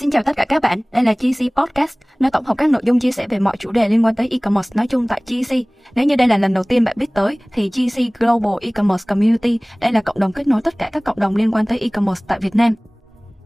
Xin chào tất cả các bạn, đây là GC Podcast, nơi tổng hợp các nội dung chia sẻ về mọi chủ đề liên quan tới e-commerce nói chung tại GC. Nếu như đây là lần đầu tiên bạn biết tới, thì GC Global E-commerce Community, đây là cộng đồng kết nối tất cả các cộng đồng liên quan tới e-commerce tại Việt Nam.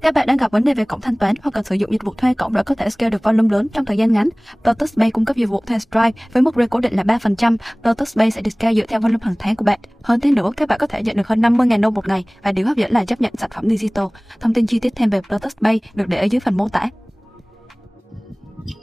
Các bạn đang gặp vấn đề về cổng thanh toán hoặc cần sử dụng dịch vụ thuê cổng để có thể scale được volume lớn trong thời gian ngắn. Lotus Pay cung cấp dịch vụ thuê Stripe với mức rate cố định là 3%. Lotus Pay sẽ được scale dựa theo volume hàng tháng của bạn. Hơn thế nữa, các bạn có thể nhận được hơn 50.000 đô một ngày và điều hấp dẫn là chấp nhận sản phẩm digital. Thông tin chi tiết thêm về Lotus Pay được để ở dưới phần mô tả.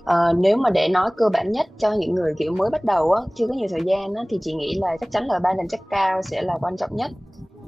À, nếu mà để nói cơ bản nhất cho những người kiểu mới bắt đầu á, chưa có nhiều thời gian á, thì chị nghĩ là chắc chắn là ba lần chắc cao sẽ là quan trọng nhất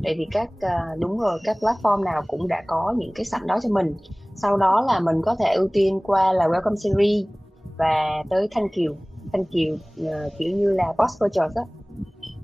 tại vì các uh, đúng rồi các platform nào cũng đã có những cái sẵn đó cho mình. Sau đó là mình có thể ưu tiên qua là welcome series và tới thanh kiều. Thanh kiều uh, kiểu như là post purchase á.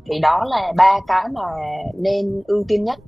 Thì đó là ba cái mà nên ưu tiên nhất.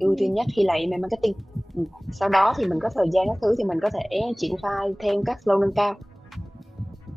Ưu tiên nhất khi làm email marketing. Ừ. sau đó thì mình có thời gian các thứ thì mình có thể triển khai thêm các flow nâng cao.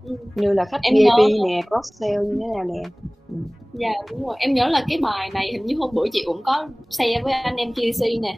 Ừ. như là khách VIP nè cross sell như thế nào nè. Ừ dạ đúng rồi. Em nhớ là cái bài này hình như hôm bữa chị cũng có share với anh em GC nè.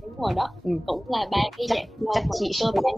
Đúng rồi đó ừ. cũng là ba cái chắc, dạng chắc chị cơ bản.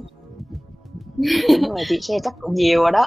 đúng rồi chị share chắc cũng nhiều rồi đó.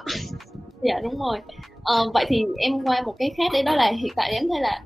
Dạ đúng rồi. À, vậy thì em qua một cái khác đấy đó là hiện tại em thấy là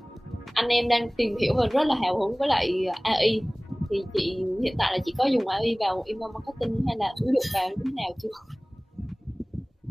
anh em đang tìm hiểu và rất là hào hứng với lại AI thì chị hiện tại là chị có dùng AI vào email marketing hay là ứng dụng vào như thế nào chưa?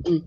Ừ.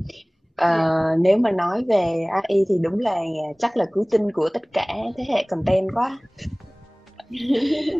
Uh, nếu mà nói về AI thì đúng là chắc là cứu tinh của tất cả thế hệ content quá.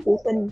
Cứu tinh.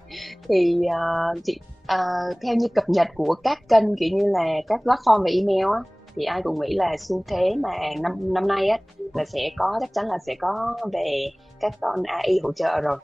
Thì uh, chị uh, theo như cập nhật của các kênh kiểu như là các platform về email á thì ai cũng nghĩ là xu thế mà năm năm nay á là sẽ có chắc chắn là sẽ có về các con AI hỗ trợ rồi.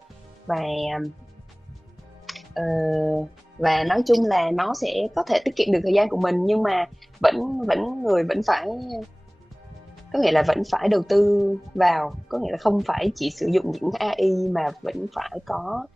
Và uh, và nói chung là nó sẽ có thể tiết kiệm được thời gian của mình nhưng mà vẫn vẫn người vẫn phải có nghĩa là vẫn phải đầu tư vào có nghĩa là không phải chỉ sử dụng những AI mà vẫn phải có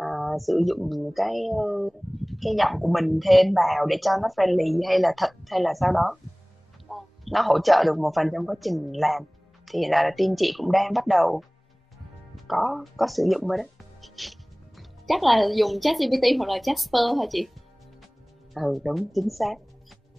uh, sử dụng cái cái giọng của mình thêm vào để cho nó friendly hay là thật hay là sau đó. Nó hỗ trợ được một phần trong quá trình làm. Thì là, là team chị cũng đang bắt đầu có có sử dụng rồi đó chắc là dùng chat GPT hoặc là Jasper hả chị ừ đúng chính xác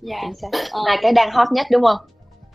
dạ chính xác ờ. hai cái đang hot nhất đúng không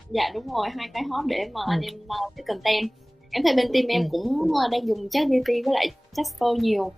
dạ đúng rồi hai cái hot để mà ừ. anh em uh, cái content em thấy bên team em ừ. cũng uh, đang dùng chat GPT với lại Jasper nhiều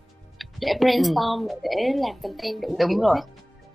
để brainstorm ừ. để làm content đủ đúng rồi hết.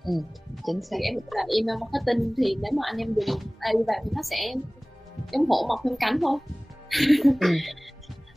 ừ, chính xác thì em là email marketing thì nếu mà anh em dùng AI vào thì nó sẽ giống hổ mọc thêm cánh thôi ừ.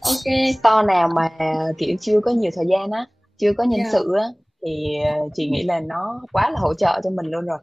ok store nào mà kiểu chưa có nhiều thời gian á chưa có nhân yeah. Dạ. sự á thì ờ, chị nghĩ là nó quá là hỗ trợ cho mình luôn rồi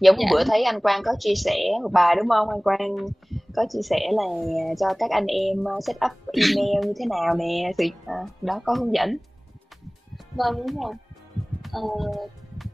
giống yeah. Dạ. bữa thấy anh Quang có chia sẻ một bài đúng không anh Quang có chia sẻ là cho các anh em ờ, set up email như thế nào nè thì à, đó có hướng dẫn vâng đúng rồi ờ,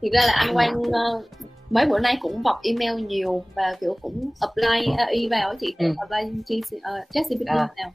thực ra là anh Quang uh, mấy bữa nay cũng vọc email nhiều và kiểu cũng apply AI vào chị ừ. apply uh, ChatGPT à. nào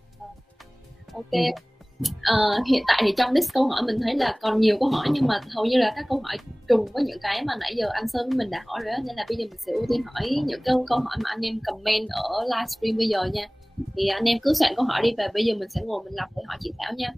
ok ừ uh, hiện tại thì trong list câu hỏi mình thấy là còn nhiều câu hỏi nhưng mà hầu như là các câu hỏi trùng với những cái mà nãy giờ anh Sơn mình đã hỏi rồi đó nên là bây giờ mình sẽ ưu tiên hỏi những câu câu hỏi mà anh em comment ở livestream bây giờ nha. Thì anh em cứ soạn câu hỏi đi và bây giờ mình sẽ ngồi mình lọc để hỏi chị Thảo nha.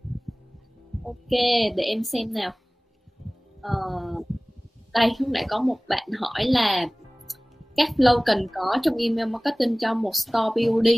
Ok để em xem nào. Uh, đây lúc nãy có một bạn hỏi là các flow cần có trong email marketing cho một store BOD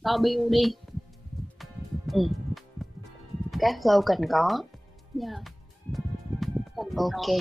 store BOD ừ. các flow cần có yeah. Dạ. cần ok có.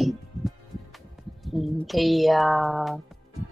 Ừ, thì uh,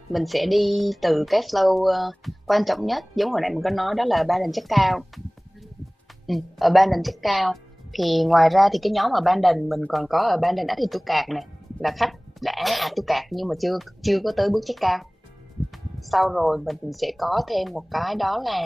mình sẽ đi từ cái flow uh, quan trọng nhất giống hồi nãy mình có nói đó là balance chất cao ừ, ở balance chất cao thì ngoài ra thì cái nhóm ở abandon mình còn có ở abandon to card này là khách đã add to card nhưng mà chưa chưa có tới bước check cao sau rồi mình sẽ có thêm một cái đó là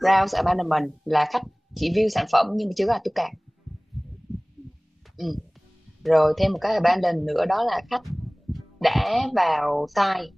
browse abandonment là khách chỉ view sản phẩm nhưng mà chưa có add to ừ. rồi thêm một cái abandon nữa đó là khách đã vào site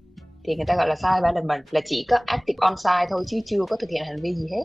thì người ta gọi là site abandonment là chỉ có active on site thôi chứ chưa có thực hiện hành vi gì hết.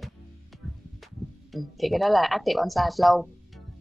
Ừ. thì cái đó là active on site flow uh,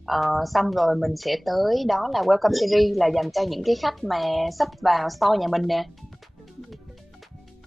ờ, xong rồi mình sẽ tới đó là welcome series là dành cho những cái khách mà sắp vào store nhà mình nè.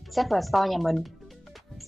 Sắp vào store nhà mình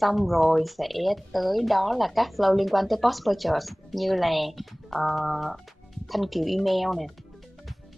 xong rồi sẽ tới đó là các flow liên quan tới post purchase như là uh, thanh kiều email nè.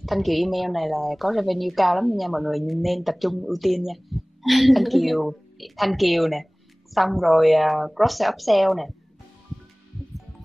Thanh kiều email này là có revenue cao lắm nha mọi người nên tập trung ưu tiên nha. Thanh kiều thanh kiều nè. Xong rồi uh, cross sell upsell nè.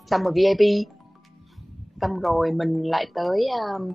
Xong rồi vip xong rồi mình lại tới um,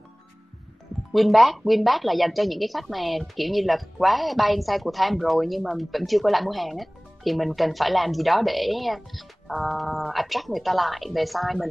winback. Winback là dành cho những cái khách mà kiểu như là quá bay inside của time rồi nhưng mà vẫn chưa quay lại mua hàng á thì mình cần phải làm gì đó để uh, attract người ta lại về site mình.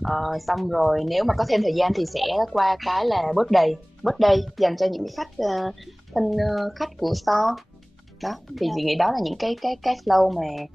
Uh, xong rồi nếu mà có thêm thời gian thì sẽ qua cái là birthday. Birthday dành cho những khách uh, thân uh, khách của store. Đó thì yeah. Dạ. chị nghĩ đó là những cái cái cái flow mà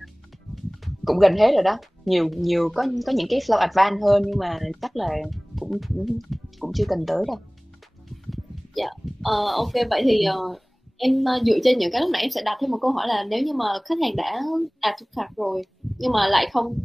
cũng gần hết rồi đó. Nhiều nhiều có có những cái flow advance hơn nhưng mà chắc là cũng cũng, cũng chưa cần tới đâu. Dạ. Uh, ok vậy thì uh, em uh, dựa trên những cái lúc nãy em sẽ đặt thêm một câu hỏi là nếu như mà khách hàng đã add to cart rồi nhưng mà lại không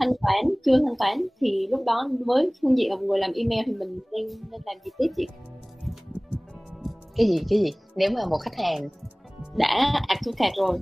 thanh toán chưa thanh toán thì lúc đó với phương diện là một người làm email thì mình nên nên làm gì tiếp chị cái gì cái gì nếu mà một khách hàng đã add to cart rồi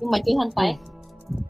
nhưng mà chưa thanh toán ừ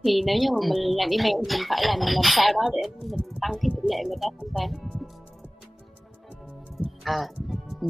thì nếu như mà ừ. mình làm email thì mình phải làm làm sao đó để mình tăng cái tỷ lệ người ta thanh toán à ừ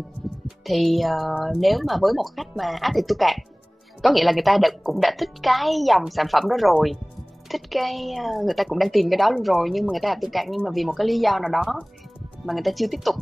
thì uh, nếu mà với một khách mà áp thì tôi cạc có nghĩa là người ta đã, cũng đã thích cái dòng sản phẩm đó rồi thích cái uh, người ta cũng đang tìm cái đó luôn rồi nhưng mà người ta là tôi cạc nhưng mà vì một cái lý do nào đó mà người ta chưa tiếp tục.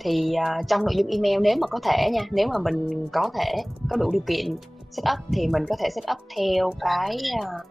Thì uh, trong nội dung email nếu mà có thể nha nếu mà mình có thể có đủ điều kiện set up thì mình có thể set up theo cái uh,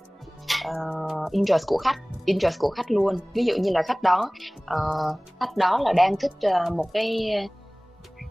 uh, interest của khách interest của khách luôn. Ví dụ như là khách đó uh, khách đó là đang thích uh, một cái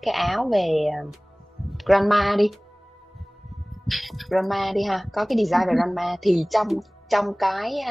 cái áo về grandma đi grandma đi ha có cái design về ừ. grandma thì trong trong cái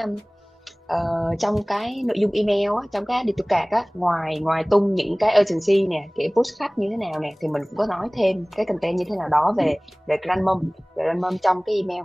uh, trong cái nội dung email á, trong cái đi cạc á ngoài ngoài tung những cái urgency nè kiểu push khách như thế nào nè thì mình cũng có nói thêm cái content như thế nào đó về về grandmom về grandmom trong cái email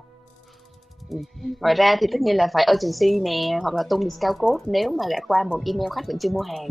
Ừ. ngoài ra thì tất nhiên là phải urgency nè hoặc là tung discount code nếu mà đã qua một email khách vẫn chưa mua hàng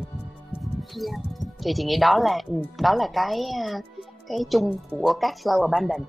yeah. Thì chị nghĩ đó là ừ, đó là cái cái chung của các flow abandon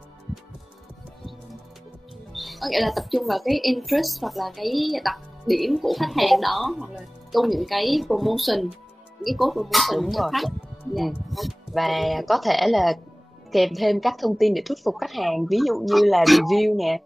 có nghĩa là tập trung vào cái interest hoặc là cái đặc điểm của khách hàng đó hoặc là tung những cái promotion những cái code promotion Đúng cho rồi. khách yeah. ừ. và có thể là kèm thêm các thông tin để thuyết phục khách hàng ví dụ như là review nè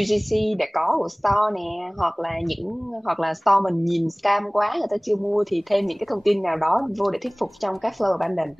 UGC đã có của store nè hoặc là những hoặc là store mình nhìn scam quá người ta chưa mua thì thêm những cái thông tin nào đó vô để thuyết phục trong các flow abandon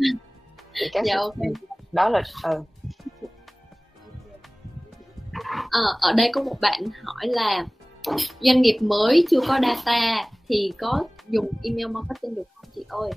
thì các dạ, okay. đó là ừ. à, ở đây có một bạn hỏi là doanh nghiệp mới chưa có data thì có dùng email marketing được không chị ơi?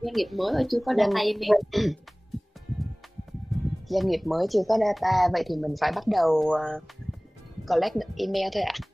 Doanh nghiệp mới mà chưa có data email doanh nghiệp mới chưa có data vậy thì mình phải bắt đầu uh, collect email thôi ạ. À?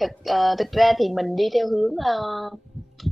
thực uh, thực ra thì mình đi theo hướng uh,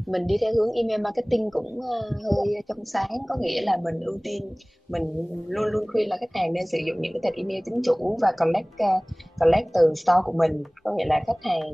mình đi theo hướng email marketing cũng uh, hơi trong sáng. Có nghĩa là mình ưu tiên mình luôn luôn khuyên là khách hàng nên sử dụng những cái tệp email chính chủ và collect uh, collect từ store của mình. Có nghĩa là khách hàng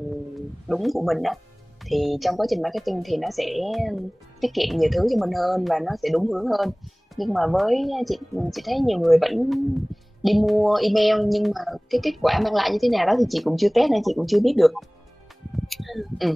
đúng của mình đó thì trong quá trình marketing thì nó sẽ tiết kiệm nhiều thứ cho mình hơn và nó sẽ đúng hướng hơn nhưng mà với chị chị thấy nhiều người vẫn đi mua email nhưng mà cái kết quả mang lại như thế nào đó thì chị cũng chưa test nên chị cũng chưa biết được. Ừ.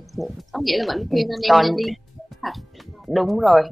có nghĩa là vẫn khuyên anh em Còn, đi. Đúng rồi.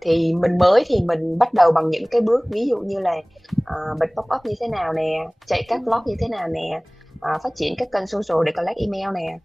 Thì mình mới thì mình bắt đầu bằng những cái bước ví dụ như là uh, bật pop up như thế nào nè chạy các blog như thế nào nè uh, phát triển các kênh social để collect email nè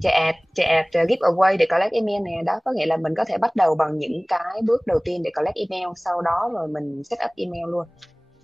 chạy ad chạy ad uh, giveaway để collect email nè. Đó có nghĩa là mình có thể bắt đầu bằng những cái bước đầu tiên để collect email. Sau đó rồi mình set up email luôn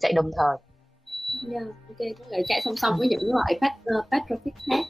chạy đồng thời. Yeah, dạ, ok có thể chạy song song với những loại phát uh, phát traffic khác.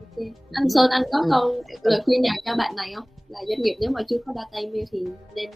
Ok. Anh sơn anh có ừ. câu lời khuyên nào cho bạn này không? Là doanh nghiệp nếu mà chưa có data email thì nên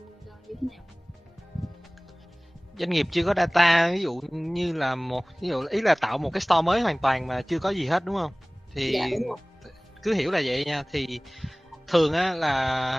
như thế nào? Doanh nghiệp chưa có data ví dụ như là một ví dụ ý là tạo một cái store mới hoàn toàn mà chưa có gì hết đúng không? Thì dạ, đúng cứ hiểu là vậy nha. Thì thường á là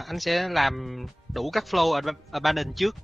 anh sẽ làm đủ các flow abandon trước.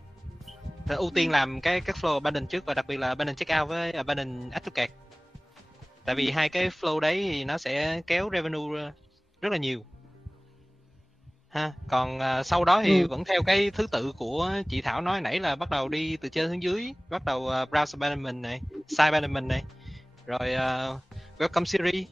Rồi ưu tiên làm cái các flow abandon trước và đặc biệt là abandon checkout với abandon add to cart tại vì hai cái flow đấy thì nó sẽ kéo revenue rất là nhiều. Ha còn uh, sau đó thì ừ. vẫn theo cái thứ tự của chị Thảo nói nãy là bắt đầu đi từ trên xuống dưới bắt đầu uh, browse abandonment này site abandonment này. Rồi uh, welcome series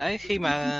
đấy khi mà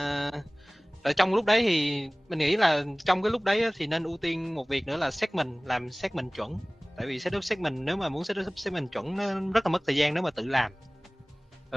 ở trong lúc đấy thì mình nghĩ là trong cái lúc đấy thì nên ưu tiên một việc nữa là segment làm segment chuẩn. Tại vì setup segment nếu mà muốn setup segment chuẩn nó rất là mất thời gian nếu mà tự làm.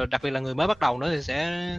Đặc biệt là người mới bắt đầu nữa thì sẽ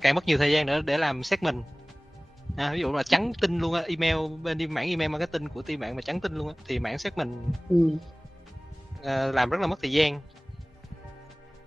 càng mất nhiều thời gian nữa để làm segment à, ví dụ là trắng tinh luôn á email bên đi mảng email marketing của team bạn mà trắng tinh luôn á thì mảng segment ừ. uh, làm rất là mất thời gian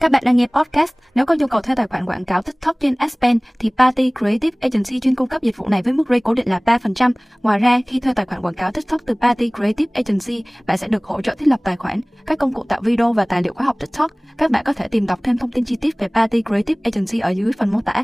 các bạn đang nghe podcast, nếu có nhu cầu thuê tài khoản quảng cáo TikTok trên Aspen thì Party Creative Agency chuyên cung cấp dịch vụ này với mức rate cố định là 3%. Ngoài ra, khi thuê tài khoản quảng cáo TikTok từ Party Creative Agency, bạn sẽ được hỗ trợ thiết lập tài khoản, các công cụ tạo video và tài liệu khóa học TikTok. Các bạn có thể tìm đọc thêm thông tin chi tiết về Party Creative Agency ở dưới phần mô tả.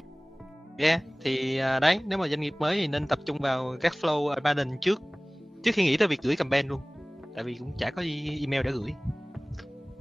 Yeah, thì à, đấy, nếu mà doanh nghiệp mới thì nên tập trung vào các flow abandon trước trước khi nghĩ tới việc gửi campaign luôn. Tại vì cũng chả có email để gửi.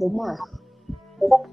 Đúng rồi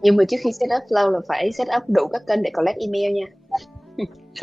nhưng mà trước khi set up flow là phải set up đủ các kênh để collect email nha.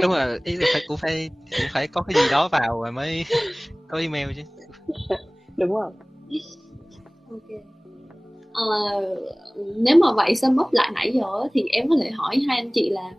Đúng rồi ý là phải cũng phải cũng phải có cái gì đó vào rồi mới có email chứ. Đúng rồi. Ok. Uh, nếu mà vậy sum up lại nãy giờ thì em có thể hỏi hai anh chị là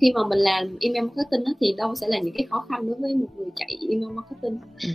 khi mà mình làm email marketing thì đâu sẽ là những cái khó khăn đối với một người chạy email marketing? Ừ.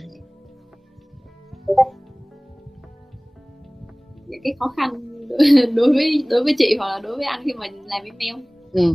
những cái khó khăn đối với đối với chị hoặc là đối với anh khi mà làm email ừ.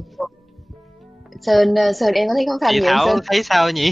Sơn ờ, Sơn em có thấy khó khăn chị gì Thảo Sơn? thấy sao nhỉ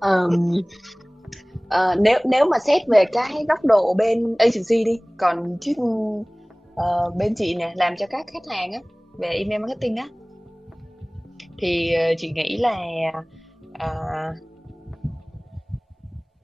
um, uh, nếu nếu mà xét về cái góc độ bên agency đi còn chứ uh, bên chị nè làm cho các khách hàng á về email marketing á thì uh, chị nghĩ là uh,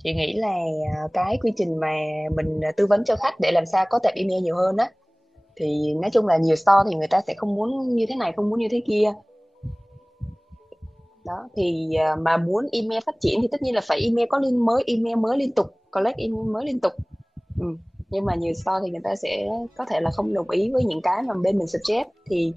chị nghĩ là à, cái quy trình mà mình à, tư vấn cho khách để làm sao có tệp email nhiều hơn á thì nói chung là nhiều store thì người ta sẽ không muốn như thế này không muốn như thế kia đó thì à, mà muốn email phát triển thì tất nhiên là phải email có liên mới email mới liên tục collect email mới liên tục ừ. nhưng mà nhiều store thì người ta sẽ có thể là không đồng ý với những cái mà bên mình suggest thì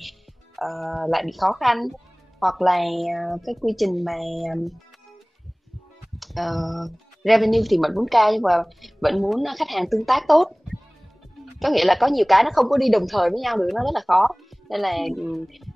uh, lại bị khó khăn hoặc là cái quy trình mà uh, revenue thì mình muốn cao nhưng mà vẫn muốn khách hàng tương tác tốt. Có nghĩa là có nhiều cái nó không có đi đồng thời với nhau được nó rất là khó. Nên là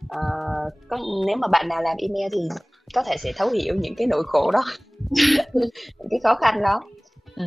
uh, có nếu mà bạn nào làm email thì có thể sẽ thấu hiểu những cái nỗi khổ đó. Những cái khó khăn đó. Ừ.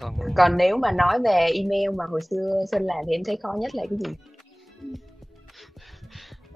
còn... còn nếu mà nói về email mà hồi xưa sơn làm thì em thấy khó nhất là cái gì?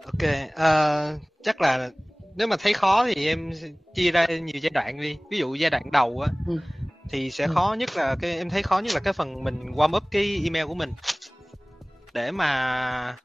Ok uh, chắc là nếu mà thấy khó thì em chia ra nhiều giai đoạn đi. Ví dụ giai đoạn đầu á ừ. thì sẽ ừ. khó nhất là cái em thấy khó nhất là cái phần mình warm up cái email của mình. Để mà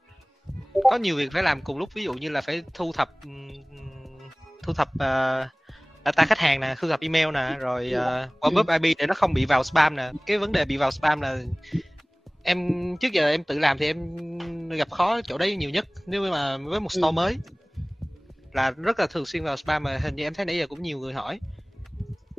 có nhiều việc phải làm cùng lúc. Ví dụ như là phải thu thập thu thập uh, data khách hàng nè thu thập email nè rồi uh, warm up IP để nó không bị vào spam nè. Cái vấn đề bị vào spam là em trước giờ em tự làm thì em gặp khó chỗ đấy nhiều nhất. Nếu mà với một store ừ. mới là rất là thường xuyên vào spam mà hình như em thấy nãy giờ cũng nhiều người hỏi.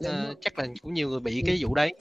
Uh, chắc là cũng nhiều người bị cái vụ đấy.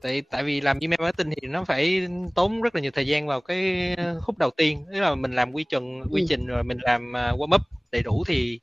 Tại tại vì làm email marketing thì nó phải tốn rất là nhiều thời gian vào cái khúc đầu tiên. Tức là mình làm quy trình quy ừ. trình rồi mình làm uh, warm up đầy đủ thì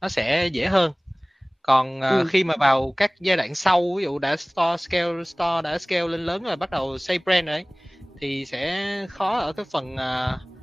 nó sẽ dễ hơn. Còn uh, ừ. khi mà vào các giai đoạn sau ví dụ đã store scale store đã scale lên lớn rồi bắt đầu xây brand rồi thì sẽ khó ở cái phần uh,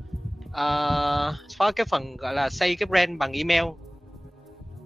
uh, có cái phần gọi là xây cái brand bằng email.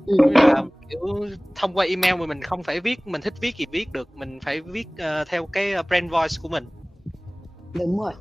Ừ. là kiểu thông qua email mà mình không phải viết mình thích viết gì viết được mình phải viết uh, theo cái brand voice của mình. Đúng rồi.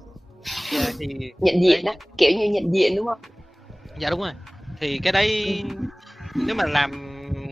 Yeah, thì nhận diện đó kiểu như nhận diện đúng không? Dạ đúng rồi. Thì cái đấy ừ. nếu mà làm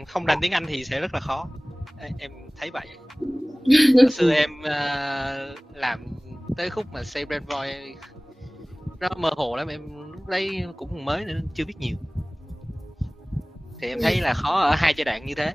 không rành tiếng anh thì sẽ rất là khó. Em thấy vậy. Hồi xưa em uh, làm tới khúc mà xây brand voice nó mơ hồ lắm em lúc đấy cũng mới nên chưa biết nhiều. Thì em thấy là khó ở hai giai đoạn như thế.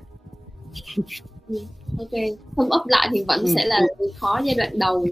Ok sum up lại thì vẫn ừ. sẽ là khó giai đoạn đầu.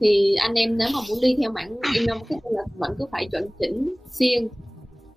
Thì anh em nếu mà muốn đi theo mảng email marketing là vẫn cứ phải chuẩn chỉnh siêng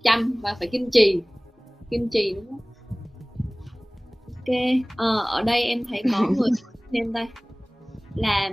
chăm và phải kiên trì. Kiên trì đúng không? Ok à, ở đây em thấy có người thêm đây. Là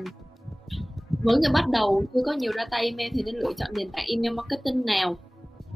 với người bắt đầu chưa có nhiều data email thì nên lựa chọn nền tảng email marketing nào.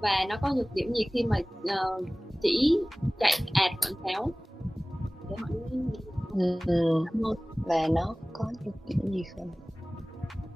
Và nó có nhược điểm gì khi mà uh, chỉ chạy ad quảng cáo? Để hỏi ừ. và nó có nhược điểm gì không?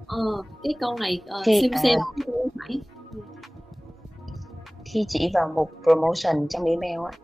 Ờ cái câu này uh, xem à. xem phải khi chỉ vào một promotion trong email á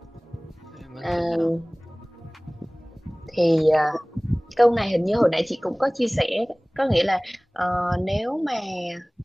à, thì uh, câu này hình như hồi nãy chị cũng có chia sẻ có nghĩa là uh, nếu mà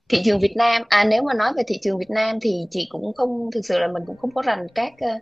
thị trường Việt Nam à nếu mà nói về thị trường Việt Nam thì chị cũng không thực sự là mình cũng không có rành các uh,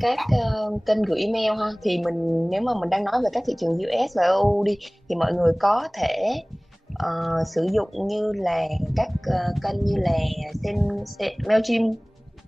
các uh, kênh gửi email ha. Thì mình nếu mà mình đang nói về các thị trường US và EU đi thì mọi người có thể uh, sử dụng như là các uh, kênh như là Sen, Sen, Mailchimp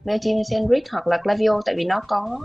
Mailchimp, Sendgrid hoặc là Klaviyo tại vì nó có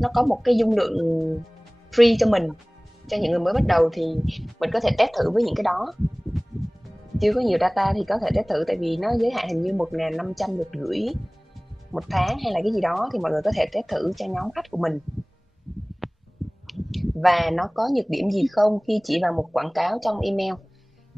nó có một cái dung lượng free cho mình cho những người mới bắt đầu thì mình có thể test thử với những cái đó. Chưa có nhiều data thì có thể test thử tại vì nó giới hạn hình như 1.500 lượt gửi một tháng hay là cái gì đó thì mọi người có thể test thử cho nhóm khách của mình. Và nó có nhược điểm gì không khi chỉ vào một quảng cáo trong email?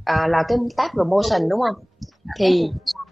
À, là cái tab promotion đúng không? Thì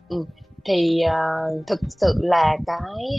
ừ, thì uh, thực sự là cái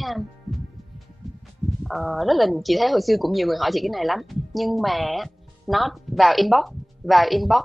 uh, rất là chị thấy hồi xưa cũng nhiều người hỏi chị cái này lắm. Nhưng mà nó vào inbox vào inbox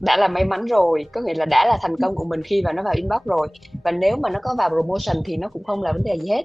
đã là may mắn rồi. Có nghĩa là đã là thành công của mình khi mà nó vào inbox rồi. Và nếu mà nó có vào promotion thì nó cũng không là vấn đề gì hết.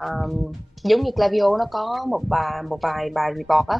Um, giống như Clavio nó có một vài một vài bài report á.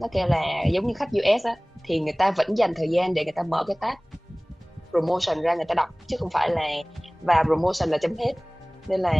Nó kêu là giống như khách US á thì người ta vẫn dành thời gian để người ta mở cái tab promotion ra người ta đọc chứ không phải là vào promotion là chấm hết. Nên là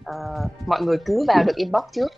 uh, mọi người cứ vào được inbox trước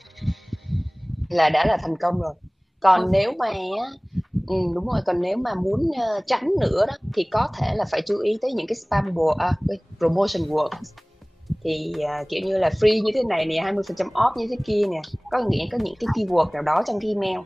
là đã là thành công rồi còn ừ. nếu mà ừ, đúng rồi còn nếu mà muốn uh, tránh nữa đó thì có thể là phải chú ý tới những cái spam word à, cái promotion words thì uh, kiểu như là free như thế này nè 20% off như thế kia nè có nghĩa có những cái keyword nào đó trong cái email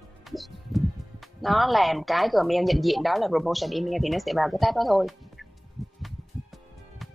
nó làm cái Gmail nhận diện đó là promotion email thì nó sẽ vào cái tab đó thôi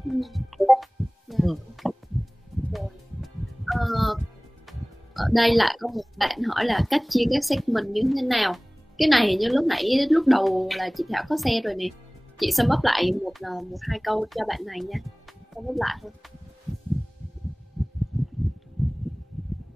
ừ. Ừ. Ờ, ở đây lại có một bạn hỏi là cách chia các segment như thế nào. Cái này như lúc nãy lúc đầu là chị Thảo có xe rồi nè. Chị sum up lại một ờ, một hai câu cho bạn này nha. Sum up lại thôi.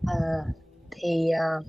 À, thì uh,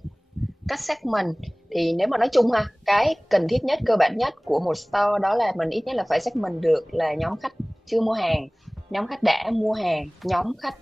cách segment thì nếu mà nói chung ha cái cần thiết nhất cơ bản nhất của một store đó là mình ít nhất là phải segment được là nhóm khách chưa mua hàng nhóm khách đã mua hàng nhóm khách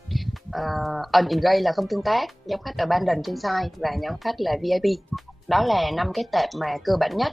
Ờ, ờ, uh, engage là không tương tác nhóm khách abandon trên site và nhóm khách là VIP đó là năm cái tệp mà cơ bản nhất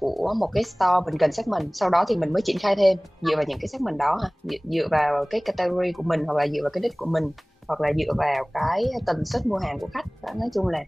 của một cái store mình cần xác mình sau đó thì mình mới triển khai thêm dựa vào những cái xác mình đó ha. Dựa, dựa vào cái category của mình hoặc là dựa vào cái đích của mình hoặc là dựa vào cái tần suất mua hàng của khách. Đó, nói chung là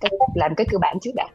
cái làm cái cơ bản trước đã.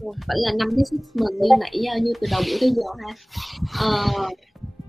Vẫn là năm cái mình như nãy à, như từ đầu buổi tới giờ ha uh, ờ,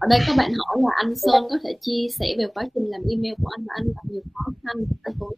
ở đây các bạn hỏi là anh Sơn có thể chia sẻ về quá trình làm email của anh và anh gặp nhiều khó khăn anh tốn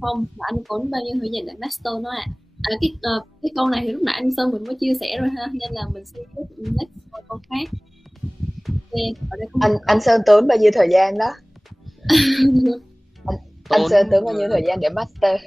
không và anh tốn bao nhiêu thời gian để master nó ạ à. à, cái uh, cái câu này thì lúc nãy anh Sơn mình mới chia sẻ rồi ha nên là mình sẽ tiếp next câu khác okay. anh anh Sơn tốn bao nhiêu thời gian đó anh, anh Sơn tốn bao nhiêu thời gian để master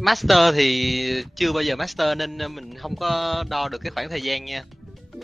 master thì chưa bao giờ master nên mình không có đo được cái khoảng thời gian nha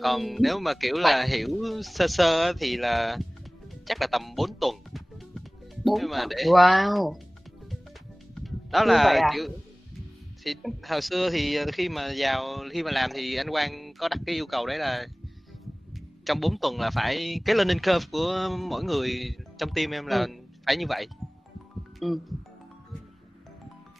còn nếu mà kiểu là hiểu sơ sơ thì là chắc là tầm 4 tuần. 4 nhưng mà để wow. Đó là à? kiểu thì hồi xưa thì khi mà vào khi mà làm thì anh Quang có đặt cái yêu cầu đấy là trong 4 tuần là phải cái learning curve của mỗi người trong team em là ừ. phải như vậy. Ừ.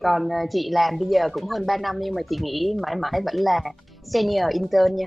Còn uh, chị làm bây giờ cũng hơn 3 năm nhưng mà chị nghĩ mãi mãi vẫn là senior intern nha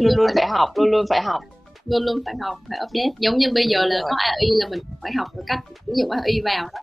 luôn luôn phải học luôn luôn phải học. Luôn luôn phải học phải update. Giống như bây giờ là có AI là mình phải học cái cách ứng dụng AI vào đó.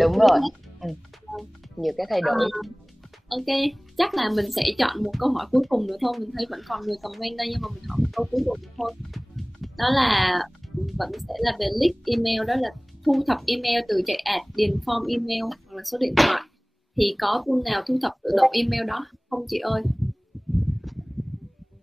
Đúng rồi. ừ. nhiều cái thay đổi. Uh, ok. Chắc là mình sẽ chọn một câu hỏi cuối cùng nữa thôi. Mình thấy vẫn còn người comment đây nhưng mà mình một câu cuối cùng nữa thôi. Đó là vẫn sẽ là về leak email đó là thu thập email từ chạy ad điền form email hoặc là số điện thoại thì có tool nào thu thập tự động email đó không chị ơi?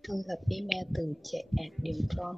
Thu thập email từ chạy ad điền form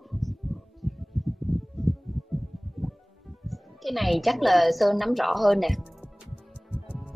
cái này chắc là sơn nắm rõ hơn nè.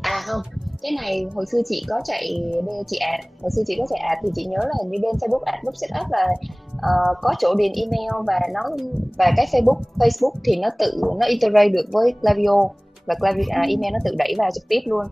À không. Cái này hồi xưa chị có chạy chị ad hồi xưa chị có chạy ad thì chị nhớ là như bên facebook ad book setup là uh, có chỗ điền email và nó và cái Facebook Facebook thì nó tự nó integrate được với Klaviyo và Klaviyo, à, email nó tự đẩy vào trực tiếp luôn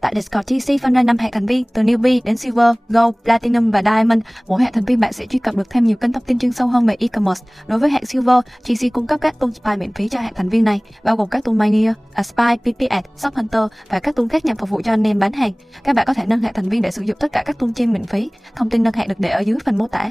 Tại Discord TC phân ra 5 hệ thành viên từ Newbie đến Silver, Gold, Platinum và Diamond. Mỗi hệ thành viên bạn sẽ truy cập được thêm nhiều kênh thông tin chuyên sâu hơn về e-commerce. Đối với hệ Silver, TC cung cấp các tool spy miễn phí cho hệ thành viên này, bao gồm các tool Mania, Spy, PPS, Shop Hunter và các tool khác nhằm phục vụ cho anh em bán hàng. Các bạn có thể nâng hệ thành viên để sử dụng tất cả các tool trên miễn phí. Thông tin nâng hệ được để ở dưới phần mô tả.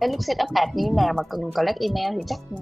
cái lúc setup ad như thế nào mà cần collect email thì chắc ừ,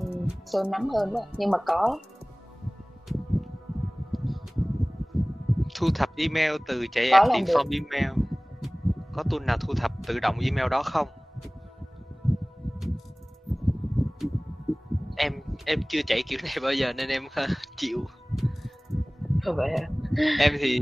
Sơn nắm hơn đó. nhưng mà có thu thập email từ chạy app làm được. inform email có tool nào thu thập tự động email đó không em em chưa chạy kiểu này bao giờ nên em chịu Không vậy hả? em thì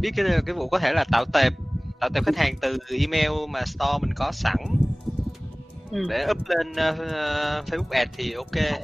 biết cái cái vụ có thể là tạo tệp tạo tệp khách hàng từ email mà store mình có sẵn Ừ. để up lên ờ, ờ, Facebook Ads thì ok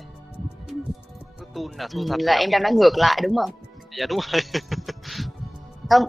có tool nào thu Ừ, thập là em đang nói ngược lại đúng không? dạ đúng rồi Không,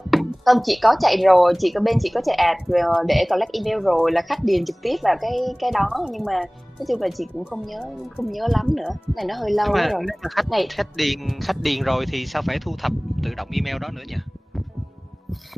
không chị có chạy rồi, chị có bên chị có chạy ad rồi để collect email rồi là khách điền trực tiếp vào cái cái đó nhưng mà nói chung là chị cũng không nhớ không nhớ lắm nữa. Này nó hơi lâu mà rồi. nếu mà khách Này khách điền khách điền rồi thì sao phải thu thập tự động email đó nữa nhỉ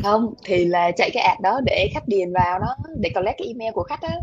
không thì là chạy cái ad đó để khách điền vào đó để collect cái email của khách á.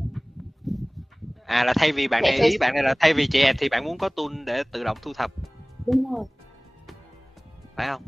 à là thay vì bạn này ý bạn này là thay vì chạy ad thì bạn muốn có tool để tự động thu thập đúng rồi phải không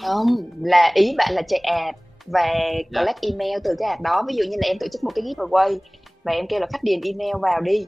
Không, là ý bạn là chạy ad và Dạ. collect email từ cái ad đó. Ví dụ như là em tổ chức một cái giveaway và em kêu là khách điền email vào đi.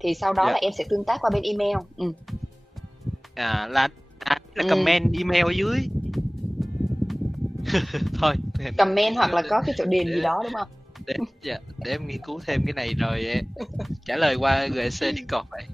Thì sau đó Dạ. là em sẽ tương tác qua bên email. Ừ. à là à, là Ừ. comment email ở dưới thôi Comment hoặc là có cái chỗ điền gì đó đúng không? để, dạ, để em nghiên cứu thêm cái này rồi em trả lời qua GC Discord vậy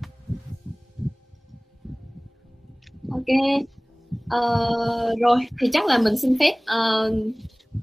ok Ờ, rồi thì chắc là mình xin phép ờ,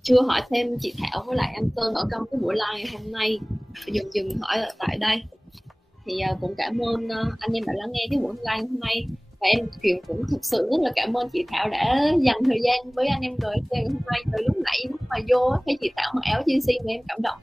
chưa hỏi thêm chị Thảo với lại anh Sơn ở trong cái buổi live hôm nay. Dừng dừng hỏi ở tại đây. Thì ờ, cũng cảm ơn ờ, anh em đã lắng nghe cái buổi live hôm nay. Và em kiểu cũng thực sự rất là cảm ơn chị Thảo đã dành thời gian với anh em GSC ngày hôm nay. Từ lúc nãy lúc mà vô thấy chị Thảo mặc áo GC mà em cảm động.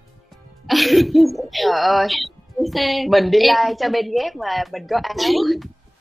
Trời ơi, mình đi Em- like cho bên ghép mà mình có áo.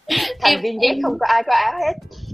Thành viên em- không có ai có áo hết.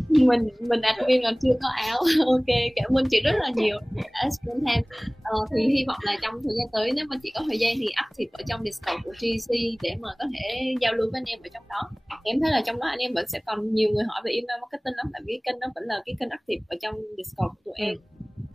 mình mình admin còn chưa có áo. Ok cảm ơn chị rất là nhiều đã spend time. Ờ, thì hy vọng là trong thời gian tới nếu mà chị có thời gian thì active ở trong discord của GC để mà có thể giao lưu với anh em ở trong đó. Em thấy là trong đó anh em vẫn sẽ còn nhiều người hỏi về email marketing lắm tại vì cái kênh đó vẫn là cái kênh active ở trong discord của tụi em